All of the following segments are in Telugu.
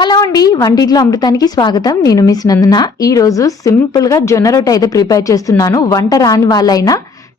హలో అండి వంటింట్లో అమృతానికి స్వాగతం. నేను మిస్ నందన. ఈరోజు సింపుల్గా జొన్న రొట్టె అయితే ప్రిపేర్ చేస్తున్నాను. వంట రాని వాళ్ళైనా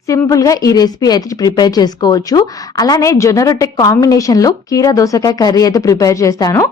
సింపుల్గా ఈ రెసిపీ అయితే ప్రిపేర్ చేసుకోవచ్చు. అలానే జొన్న రొట్టె కాంబినేషన్లో కీరా దోసకాయ కర్రీ అయితే ప్రిపేర్ చేస్తాను.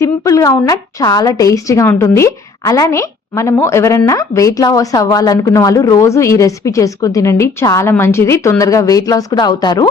సింపుల్గా ఉన్న చాలా టేస్టీగా ఉంటుంది. అలానే మనము ఎవరన్నా వెయిట్ లాస్ అవ్వాలనుకున్న వాళ్ళు రోజు ఈ రెసిపీ చేసుకుని తినండి. చాలా మంచిది. తొందరగా వెయిట్ లాస్ కూడా అవుతారు.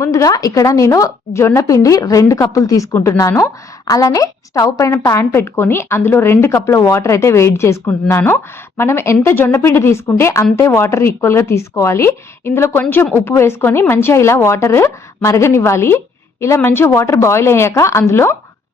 ముందుగా ఇక్కడ నేను జొన్న పిండి రెండు కప్పులు తీసుకుంటున్నాను. అలానే స్టవ్ పైన ప్యాన్ పెట్టుకొని అందులో రెండు కప్పుల వాటర్ అయితే వేడి చేసుకుంటున్నాను. మనం ఎంత జొన్న పిండి తీసుకుంటే అంతే వాటర్ ఈక్వల్గా తీసుకోవాలి. ఇందులో కొంచెం ఉప్పు వేసుకొని మంచిగా ఇలా వాటర్ మరగనివ్వాలి. ఇలా మంచిగా వాటర్ బాయిల్ అయ్యాక అందులో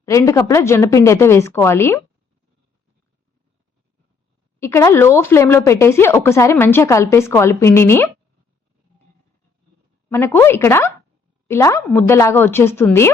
రెండు కప్పుల జొన్న పిండి అయితే వేసుకోవాలి. ఇక్కడ లో ఫ్లేమ్లో పెట్టేసి ఒకసారి మంచిగా కలిపేసుకోవాలి పిండిని. మనకు ఇక్కడ ఇలా ముద్దలాగా వచ్చేస్తుంది.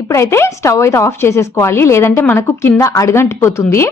ఇప్పుడైతే స్టవ్ అయితే ఆఫ్ చేసేసుకోవాలి. లేదంటే మనకు కింద అడగంటిపోతుంది.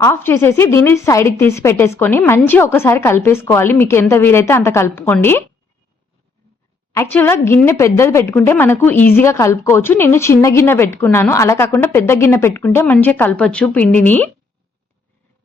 ఆఫ్ చేసేసి దీన్ని సైడ్కి తీసి పెట్టేసుకొని మంచిగా ఒకసారి కలిపేసుకోవాలి. మీకు ఎంత వీలైతే అంత కలుపుకోండి. యాక్చువల్గా గిన్నె పెద్దది పెట్టుకుంటే మనకు ఈజీగా కలుపుకోవచ్చు. నేను చిన్న గిన్నె పెట్టుకున్నాను. అలా కాకుండా పెద్ద గిన్నె పెట్టుకుంటే మంచిగా కలపచ్చు పిండిని.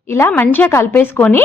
ఇలా మంచిగా కలిపేసుకొని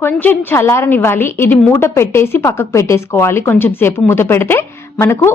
కొంచెం చల్లారనివ్వాలి. ఇది మూట పెట్టేసి పక్కకు పెట్టేసుకోవాలి. కొంచెం సేపు మూత పెడితే మనకు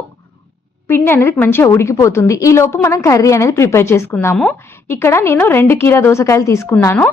పిండి అనేది మంచిగా ఉడికిపోతుంది. ఈ లోపు మనం కర్రీ అనేది ప్రిపేర్ చేసుకుందాము. ఇక్కడ నేను రెండు కీరా దోసకాయలు తీసుకున్నాను.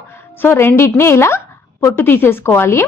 సో రెండింటిని ఇలా పొట్టు తీసేసుకోవాలి.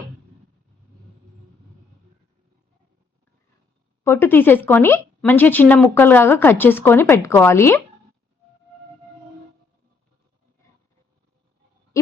పొట్టు తీసేసుకొని మంచిగా చిన్న ముక్కలుగా కట్ చేసుకొని పెట్టుకోవాలి.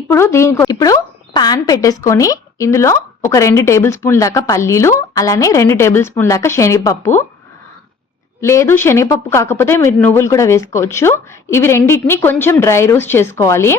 ఇప్పుడు దీనికి ఇప్పుడు పాన్ పెట్టేసుకొని ఇందులో ఒక రెండు టేబుల్ స్పూన్ దాకా పల్లీలు అలానే రెండు టేబుల్ స్పూన్ దాకా శనగపప్పు. లేదు శనగపప్పు కాకపోతే మీరు నువ్వులు కూడా వేసుకోవచ్చు. ఇవి రెండింటిని కొంచెం డ్రై రోస్ట్ చేసుకోవాలి.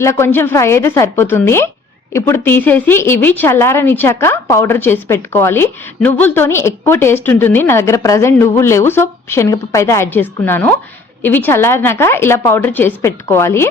ఇలా కొంచెం ఫ్రై అయితే సరిపోతుంది. ఇప్పుడు తీసేసి ఇవి చల్లారనిచ్చాక పౌడర్ చేసి పెట్టుకోవాలి. నువ్వులతోని ఎక్కువ టేస్ట్ ఉంటుంది. నా దగ్గర ప్రజెంట్ నువ్వులు లేవు. సో శనగపప్పు అయితే యాడ్ చేసుకున్నాను. ఇవి చల్లారినాక ఇలా పౌడర్ చేసి పెట్టుకోవాలి.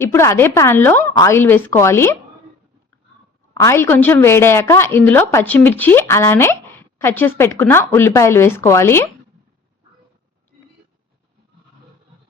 ఇప్పుడు అదే ప్యాన్లో ఆయిల్ వేసుకోవాలి. ఆయిల్ కొంచెం వేడయ్యాక ఇందులో పచ్చిమిర్చి అలానే కట్ చేసి పెట్టుకున్న ఉల్లిపాయలు వేసుకోవాలి.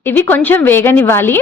ఇవి కొంచెం వేగనివ్వాలి.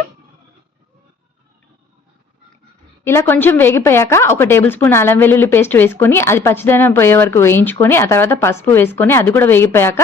ఇలా కొంచెం వేగిపోయాక ఒక టేబుల్ స్పూన్ అల్లం వెల్లుల్లి పేస్ట్ వేసుకొని అది పచ్చిదనం పోయే వరకు వేయించుకొని ఆ తర్వాత పసుపు వేసుకొని అది కూడా వేగిపోయాక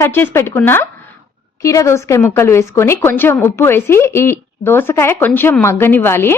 కట్ చేసి పెట్టుకున్న కీర దోసకాయ ముక్కలు వేసుకొని కొంచెం ఉప్పు వేసి ఈ దోసకాయ కొంచెం మగ్గనివ్వాలి.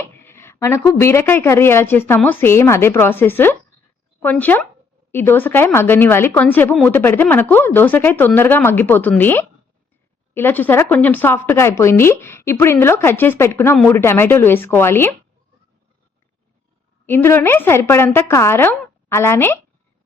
మనకు బీరకాయ కర్రీ ఎలా చేస్తామో సేమ్ అదే ప్రాసెస్. కొంచెం ఈ దోసకాయ మగ్గనివ్వాలి. కొంచెంసేపు మూత పెడితే మనకు దోసకాయ తొందరగా మగ్గిపోతుంది. ఇలా చూసారా? కొంచెం సాఫ్ట్గా అయిపోయింది. ఇప్పుడు ఇందులో కట్ చేసి పెట్టుకున్న మూడు టమాటోలు వేసుకోవాలి. ఇందులోనే సరిపడంత కారం అలానే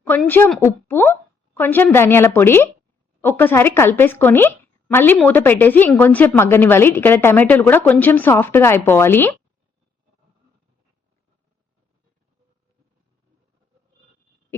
కొంచెం ఉప్పు కొంచెం ధనియాల పొడి ఒక్కసారి కలిపేసుకొని మళ్ళీ మూత పెట్టేసి ఇంకొంచెంసేపు మగ్గనివ్వాలి. ఇక్కడ టమాటోలు కూడా కొంచెం సాఫ్ట్గా అయిపోవాలి.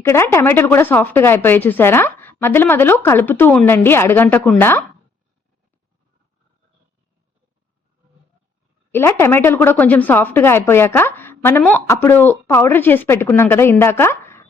ఇక్కడ టమాటోలు కూడా సాఫ్ట్గా అయిపోయాయి చూసారా? మధ్యలో మధ్యలో కలుపుతూ ఉండండి అడగంటకుండా. ఇలా టమాటోలు కూడా కొంచెం సాఫ్ట్గా అయిపోయాక మనము అప్పుడు పౌడర్ చేసి పెట్టుకున్నాం కదా ఇందాక.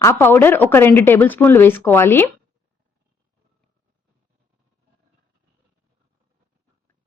ఆ పౌడర్ ఒక రెండు టేబుల్ స్పూన్లు వేసుకోవాలి.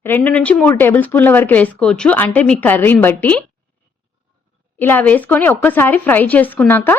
రెండు నుంచి మూడు టేబుల్ స్పూన్ల వరకు వేసుకోవచ్చు. అంటే మీ కర్రీని బట్టి. ఇలా వేసుకొని ఒక్కసారి ఫ్రై చేసుకున్నాక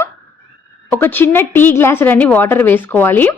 ఒక చిన్న టీ గ్లాసులన్నీ వాటర్ వేసుకోవాలి.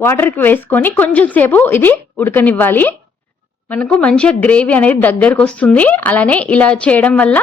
వాటర్కి వేసుకొని కొంచెం సేపు ఇది ఉడకనివ్వాలి. మనకు మంచిగా గ్రేవీ అనేది దగ్గరకు వస్తుంది. అలానే ఇలా చేయడం వల్ల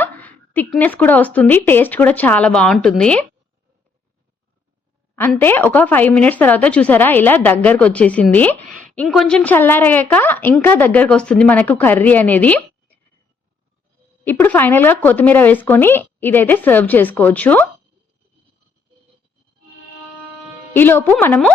థిక్నెస్ కూడా వస్తుంది. టేస్ట్ కూడా చాలా బాగుంటుంది. అంతే ఒక ఫైవ్ మినిట్స్ తర్వాత చూసారా? ఇలా దగ్గరకు వచ్చేసింది. ఇంకొంచెం చల్లారాక ఇంకా దగ్గరకు వస్తుంది మనకు కర్రీ అనేది. ఇప్పుడు ఫైనల్గా కొత్తిమీర వేసుకొని ఇదైతే సర్వ్ చేసుకోవచ్చు. ఈలోపు మనము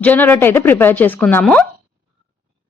జొన్న రొట్టె అయితే ప్రిపేర్ చేసుకుందాము.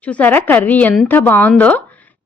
చూసారా కర్రీ ఎంత బాగుందో?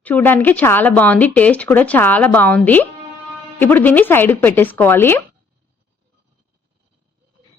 చూడడానికి చాలా బాగుంది టేస్ట్ కూడా చాలా బాగుంది. ఇప్పుడు దీన్ని సైడ్కి పెట్టేసుకోవాలి.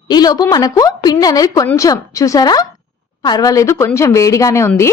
ఈలోపు మనకు పిండి అనేది కొంచెం చూసారా? పర్వాలేదు కొంచెం వేడిగానే ఉంది.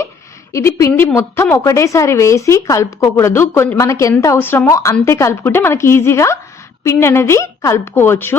ఇది పిండి మొత్తం ఒకటేసారి వేసి కలుపుకోకూడదు. కొంచెం మనకి ఎంత అవసరమో అంతే కలుపుకుంటే మనకి ఈజీగా పిండి అనేది కలుపుకోవచ్చు.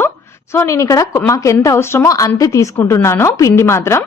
సో నేను ఇక్కడ మాకు ఎంత అవసరమో అంతే తీసుకుంటున్నాను పిండి మాత్రం.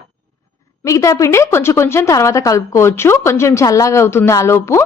మిగతా పిండి కొంచెం కొంచెం తర్వాత కలుపుకోవచ్చు. కొంచెం చల్లగా అవుతుంది ఆ లోపు.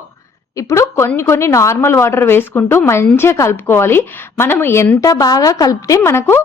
ఇప్పుడు కొన్ని కొన్ని నార్మల్ వాటర్ వేసుకుంటూ మంచిగా కలుపుకోవాలి. మనము ఎంత బాగా కలిపితే మనకు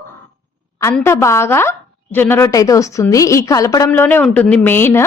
అంత బాగా జొన్న రొట్టె అయితే వస్తుంది. ఈ కలపడంలోనే ఉంటుంది మెయిన్.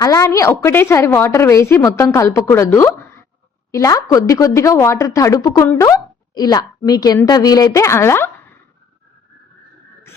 అలా అని ఒక్కటేసారి వాటర్ వేసి మొత్తం కలపకూడదు. ఇలా కొద్ది కొద్దిగా వాటర్ తడుపుకుంటూ ఇలా మీకు ఎంత వీలైతే అలా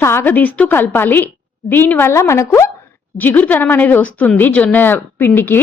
సాగదీస్తూ కలపాలి. దీనివల్ల మనకు జిగురుతనం అనేది వస్తుంది జొన్న పిండికి.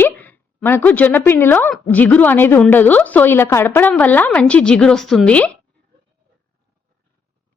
మనకు జొన్న పిండిలో జిగురు అనేది ఉండదు. సో ఇలా కడపడం వల్ల మంచి జిగురు వస్తుంది.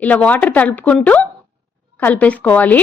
ఇలా వాటర్ తడుపుకుంటూ కలిపేసుకోవాలి.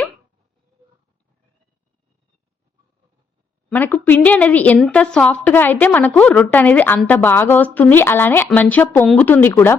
మనకు పిండి అనేది ఎంత సాఫ్ట్గా అయితే మనకు రొట్టె అనేది అంత బాగా వస్తుంది. అలానే మంచిగా పొంగుతుంది కూడా.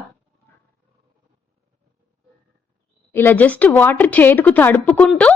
ఇలా జస్ట్ వాటర్ చేతికి తడుపుకుంటూ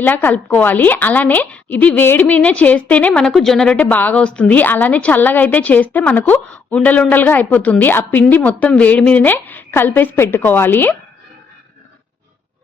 ఇలా కలుపుకోవాలి. అలానే ఇది వేడి మీదనే చేస్తేనే మనకు జొన్న రొట్టె బాగా వస్తుంది. అలానే చల్లగా అయితే చేస్తే మనకు ఉండలుండలుగా అయిపోతుంది. ఆ పిండి మొత్తం వేడి మీదనే కలిపేసి పెట్టుకోవాలి.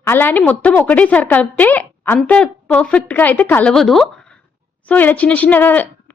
అలానే మొత్తం ఒకటేసారి కలిపితే అంత పర్ఫెక్ట్గా అయితే కలవదు. సో ఇలా చిన్న చిన్నగా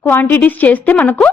క్వాంటిటీస్ చేస్తే మనకు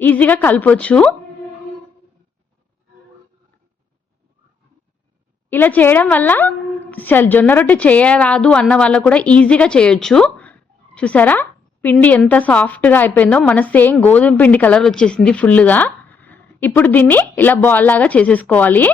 ఈజీగా కలపొచ్చు. ఇలా చేయడం వల్ల జొన్న రొట్టె చేయరాదు అన్న వాళ్ళు కూడా ఈజీగా చేయొచ్చు. చూసారా? పిండి ఎంత సాఫ్ట్గా అయిపోయిందో మన సేమ్ గోధుమ పిండి కలర్ వచ్చేసింది ఫుల్గా. ఇప్పుడు దీన్ని ఇలా బాల్ లాగా చేసేసుకోవాలి.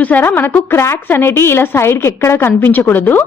చూసారా? మనకు క్రాక్స్ అనేటివి ఇలా సైడ్కి ఎక్కడ కనిపించకూడదు.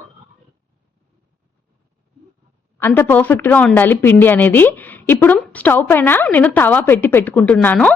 అంత పర్ఫెక్ట్గా ఉండాలి పిండి అనేది. ఇప్పుడు స్టవ్ పైన నేను తవా పెట్టి పెట్టుకుంటున్నాను.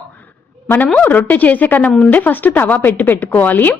మనము రొట్టె చేసే కన్నా ముందే ఫస్ట్ తవా పెట్టి పెట్టుకోవాలి.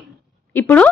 ఇప్పుడు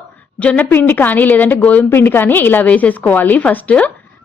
జొన్న పిండి కానీ లేదంటే గోధుమ పిండి కానీ ఇలా వేసేసుకోవాలి ఫస్ట్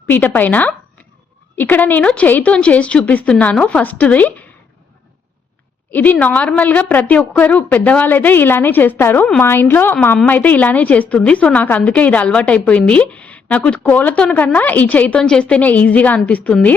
పీట పైన. ఇక్కడ నేను చేయితో చేసి చూపిస్తున్నాను ఫస్ట్ది. ఇది నార్మల్గా ప్రతి ఒక్కరు పెద్దవాళ్ళు అయితే ఇలానే చేస్తారు. మా ఇంట్లో మా అమ్మ అయితే ఇలానే చేస్తుంది. సో నాకు అందుకే ఇది అలవాటు అయిపోయింది నాకు కోళ్ళతో కన్నా ఈ చేయితో చేస్తేనే ఈజీగా అనిపిస్తుంది.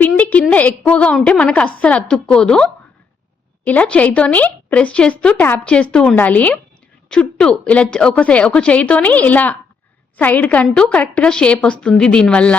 పిండి కింద ఎక్కువగా ఉంటే మనకు అస్సలు అతుక్కోదు. ఇలా చేయితోని ప్రెస్ చేస్తూ ట్యాప్ చేస్తూ ఉండాలి. చుట్టూ ఇలా ఒక ఒక చేయితోని ఇలా సైడ్ కంటూ కరెక్ట్గా షేప్ వస్తుంది దీనివల్ల.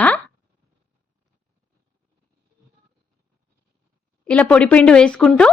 ఇలా పొడి పిండి వేసుకుంటూ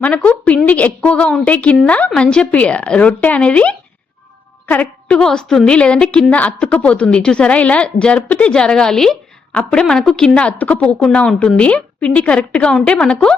మనకు పిండి ఎక్కువగా ఉంటే కింద మంచిగా రొట్టె అనేది కరెక్ట్గా వస్తుంది. లేదంటే కింద అత్తుకపోతుంది చూసారా? ఇలా జరిపితే జరగాలి. అప్పుడే మనకు కింద అత్తుకపోకుండా ఉంటుంది. పిండి కరెక్ట్గా ఉంటే మనకు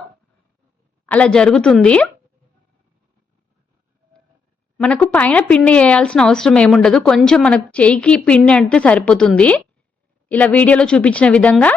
అలా జరుగుతుంది. మనకు పైన పిండి వేయాల్సిన అవసరం ఏముండదు. కొంచెం మనకు చేయికి పిండి అంటే సరిపోతుంది. ఇలా వీడియోలో చూపించిన విధంగా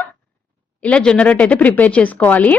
ఇలా జొన్న రొట్టె అయితే ప్రిపేర్ చేసుకోవాలి.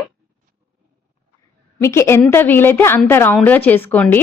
మీకు ఎంత వీలైతే అంత రౌండ్గా చేసుకోండి.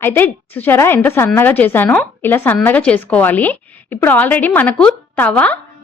అయితే చూసారా ఎంత సన్నగా చేశానో ఇలా సన్నగా చేసుకోవాలి. ఇప్పుడు ఆల్రెడీ మనకు తవ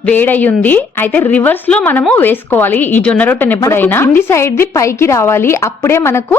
వేడయ్యింది. అయితే రివర్స్లో మనము వేసుకోవాలి ఈ జొన్న రొట్టెని ఎప్పుడైనా. కింది సైడ్ ది పైకి రావాలి. అప్పుడే మనకు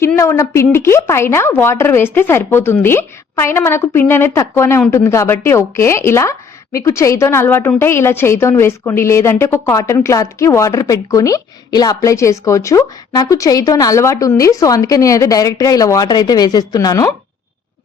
కింద ఉన్న పిండికి పైన వాటర్ వేస్తే సరిపోతుంది. పైన మనకు పిండి అనేది తక్కువనే ఉంటుంది కాబట్టి ఓకే. ఇలా మీకు చేయితోని అలవాటు ఉంటే ఇలా చేయితోని వేసుకోండి. లేదంటే ఒక కాటన్ క్లాత్కి వాటర్ పెట్టుకొని ఇలా అప్లై చేసుకోవచ్చు. నాకు చేయితోని అలవాటు ఉంది సో అందుకే నేనైతే డైరెక్ట్గా ఇలా వాటర్ అయితే వేసేస్తున్నాను.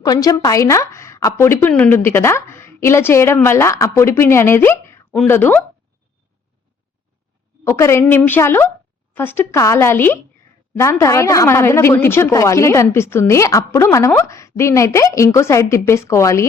కొంచెం పైన ఆ పొడిపిండి ఉంటుంది కదా ఇలా చేయడం వల్ల ఆ పొడిపిండి అనేది ఉండదు. ఒక రెండు నిమిషాలు ఫస్ట్ కాలాలి. దాని తర్వాత కొంచెం తగ్గినట్టు అనిపిస్తుంది అప్పుడు మనము దీన్ని అయితే ఇంకో సైడ్ తిప్పేసుకోవాలి.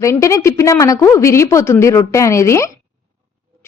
వెంటనే తిప్పినా మనకు విరిగిపోతుంది రొట్టె అనేది.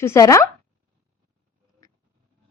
చూసారా?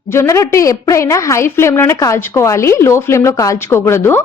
జొన్న రొట్టె ఎప్పుడైనా హై ఫ్లేమ్లోనే కాల్చుకోవాలి. లో ఫ్లేమ్లో కాల్చుకోకూడదు.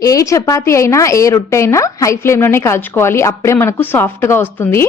ఏ చపాతి అయినా ఏ రొట్టె అయినా హై ఫ్లేమ్లోనే కాల్చుకోవాలి. అప్పుడే మనకు సాఫ్ట్గా వస్తుంది.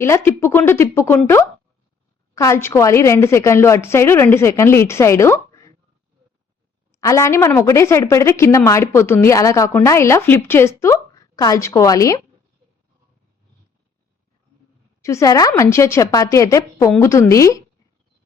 ఇలా తిప్పుకుంటూ తిప్పుకుంటూ కాల్చుకోవాలి. రెండు సెకండ్లు అటు సైడు రెండు సెకండ్లు ఇటు సైడు. అలా అని మనం ఒకటే సైడ్ పెడితే కింద మాడిపోతుంది. అలా కాకుండా ఇలా ఫ్లిప్ చేస్తూ కాల్చుకోవాలి. చూసారా? మంచిగా చపాతీ అయితే పొంగుతుంది.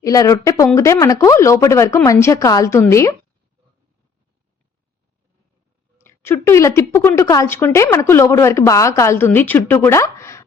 ఇలా రొట్టె పొంగితే మనకు లోపటి వరకు మంచిగా కాలుతుంది. చుట్టూ ఇలా తిప్పుకుంటూ కాల్చుకుంటే మనకు లోపటి వరకు బాగా కాలుతుంది. చుట్టూ కూడా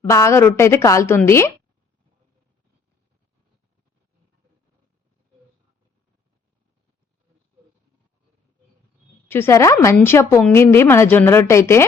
బాగా రొట్టె అయితే కాలుతుంది. చూసారా? మంచిగా పొంగింది మన జొన్న రొట్టె అయితే.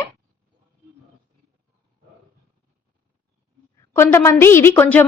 కొంతమంది ఇది కొంచెం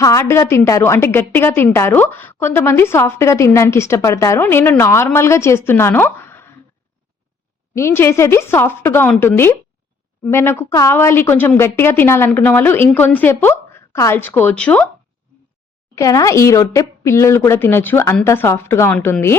హార్డ్గా తింటారు అంటే గట్టిగా తింటారు. కొంతమంది సాఫ్ట్గా తినడానికి ఇష్టపడతారు. నేను నార్మల్గా చేస్తున్నాను. నేను చేసేది సాఫ్ట్గా ఉంటుంది. మనకు కావాలి కొంచెం గట్టిగా తినాలనుకున్న వాళ్ళు ఇంకొంతసేపు కాల్చుకోవచ్చు. ఇక్కడ ఈ రొట్టె పిల్లలు కూడా తినొచ్చు అంత సాఫ్ట్గా ఉంటుంది.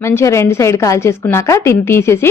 మంచిగా రెండు సైడ్ కాల్చేసుకున్నాక తిని తీసేసి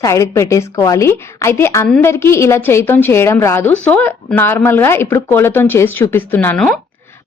సైడ్కి పెట్టేసుకోవాలి. అయితే అందరికీ ఇలా చేయితో చేయడం రాదు. సో నార్మల్గా ఇప్పుడు కోళ్ళతో చేసి చూపిస్తున్నాను.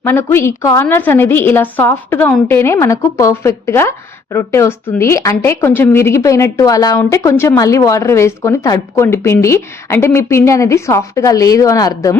మనకు ఈ కార్నర్స్ అనేది ఇలా సాఫ్ట్గా ఉంటేనే మనకు పర్ఫెక్ట్గా రొట్టె వస్తుంది. అంటే కొంచెం విరిగిపోయినట్టు అలా ఉంటే కొంచెం మళ్ళీ వాటర్ వేసుకొని తడుపుకోండి పిండి. అంటే మీ పిండి అనేది సాఫ్ట్గా లేదు అని అర్థం.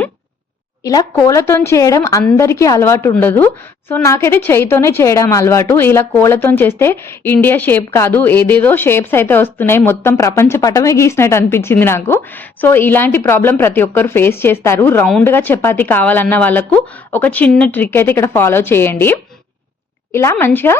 ఇలా కోలతో చేయడం అందరికీ అలవాటు ఉండదు. సో నాకైతే చేయితోనే చేయడం అలవాటు. ఇలా కోలతో చేస్తే ఇండియా షేప్ కాదు. ఏదేదో షేప్స్ అయితే వస్తున్నాయి. మొత్తం ప్రపంచ పటమే గీసినట్టు అనిపించింది నాకు. సో ఇలాంటి ప్రాబ్లం ప్రతి ఒక్కరు ఫేస్ చేస్తారు. రౌండ్గా చపాతీ కావాలన్న వాళ్ళకు ఒక చిన్న ట్రిక్ అయితే ఇక్కడ ఫాలో చేయండి. ఇలా మంచిగా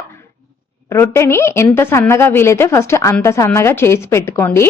రొట్టెని ఎంత సన్నగా వీలైతే ఫస్ట్ అంత సన్నగా చేసి పెట్టుకోండి.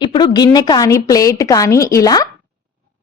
ఇప్పుడు గిన్నె కానీ ప్లేట్ కానీ ఇలా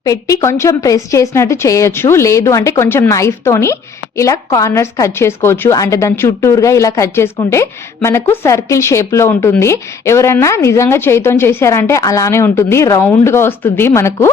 పెట్టి కొంచెం ప్రెస్ చేసినట్టు చేయొచ్చు. లేదు అంటే కొంచెం నైఫ్ తోని ఇలా కార్నర్స్ కట్ చేసుకోవచ్చు. అంటే దాని చుట్టూరుగా ఇలా కట్ చేసుకుంటే మనకు సర్కిల్ షేప్లో ఉంటుంది. ఎవరన్నా నిజంగా చేతితో చేశారంటే అలానే ఉంటుంది. రౌండ్గా వస్తుంది మనకు.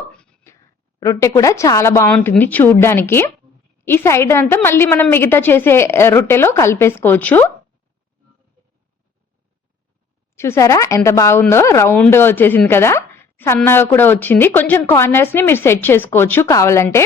రొట్టె కూడా చాలా బాగుంటుంది చూడ్డానికి. ఈ సైడ్ అంతా మళ్ళీ మనం మిగతా చేసే రొట్టెలో కలిపేసుకోవచ్చు. చూసారా? ఎంత బాగుందో? రౌండ్గా వచ్చేసింది కదా. సన్నగా కూడా వచ్చింది. కొంచెం కార్నర్స్ని మీరు సెట్ చేసుకోవచ్చు కావాలంటే.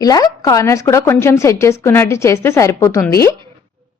ఇలా కార్నర్స్ కూడా కొంచెం సెట్ చేసుకున్నట్టు చేస్తే సరిపోతుంది.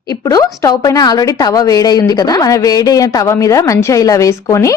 ఇప్పుడు స్టవ్ పైన ఆల్రెడీ తవ వేడై ఉంది కదా. మన వేడైన తవ మీద మంచిగా ఇలా వేసుకొని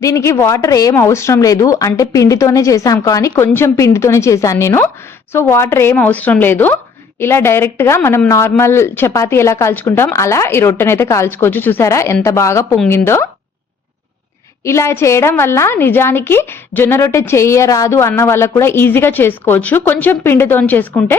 దీనికి వాటర్ ఏం అవసరం లేదు. అంటే పిండితోనే చేసాం కానీ కొంచెం పిండితోనే చేశాను నేను. సో వాటర్ ఏం అవసరం లేదు. ఇలా డైరెక్ట్గా మనం నార్మల్ చపాతీ ఎలా కాల్చుకుంటాం అలా ఈ రొట్టెనైతే కాల్చుకోవచ్చు. చూసారా ఎంత బాగా పొంగిందో. ఇలా చేయడం వల్ల నిజానికి జొన్న రొట్టె చేయరాదు అన్న వాళ్ళకు కూడా ఈజీగా చేసుకోవచ్చు. కొంచెం పిండితో చేసుకుంటే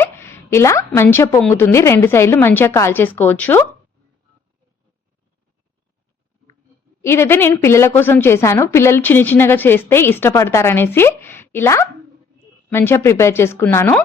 ఇలా మంచిగా పొంగుతుంది. రెండు సైడ్లు మంచిగా కాల్చేసుకోవచ్చు. ఇదైతే నేను పిల్లల కోసం చేశాను. పిల్లలు చిన్న చిన్నగా చేస్తే ఇష్టపడతారనేసి ఇలా మంచిగా ప్రిపేర్ చేసుకున్నాను.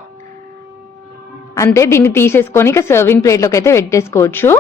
అంతే దీన్ని తీసేసుకొని ఇక సర్వింగ్ ప్లేట్లోకి అయితే పెట్టేసుకోవచ్చు.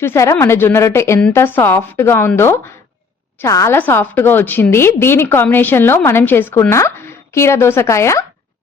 చూసారా మన జొన్న రొట్టె ఎంత సాఫ్ట్గా ఉందో. చాలా సాఫ్ట్గా వచ్చింది. దీని కాంబినేషన్లో మనం చేసుకున్న కీర దోసకాయ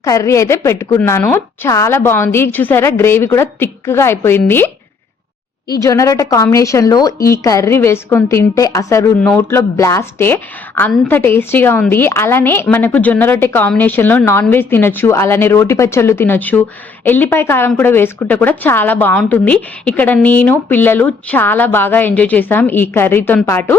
కర్రీ అయితే పెట్టుకున్నాను. చాలా బాగుంది. చూసారా? గ్రేవీ కూడా థిక్గా అయిపోయింది. ఈ జొన్న రొట్టె కాంబినేషన్లో ఈ కర్రీ వేసుకొని తింటే అసలు నోట్లో బ్లాస్టే అంత టేస్టీగా ఉంది. అలానే మనకు జొన్న రొట్టె కాంబినేషన్లో నాన్ వెజ్ తినొచ్చు. అలానే రోటి పచ్చళ్ళు తినొచ్చు. ఎల్లిపాయ కారం కూడా వేసుకుంటే కూడా చాలా బాగుంటుంది. ఇక్కడ నేను పిల్లలు చాలా బాగా ఎంజాయ్ చేసాం ఈ కర్రీతో పాటు.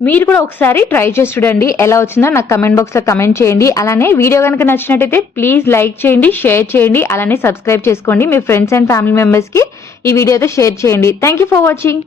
మీరు కూడా ఒకసారి ట్రై చేసి చూడండి. ఎలా వచ్చిందో నాకు కమెంట్ బాక్స్లో కమెంట్ చేయండి. అలానే వీడియో కనుక నచ్చినట్టయితే ప్లీజ్ లైక్ చేయండి షేర్ చేయండి. అలానే సబ్స్క్రైబ్ చేసుకోండి. మీ ఫ్రెండ్స్ అండ్ ఫ్యామిలీ మెంబర్స్కి ఈ వీడియో అయితే షేర్ చేయండి థ్యాంక్ ఫర్ వాచింగ్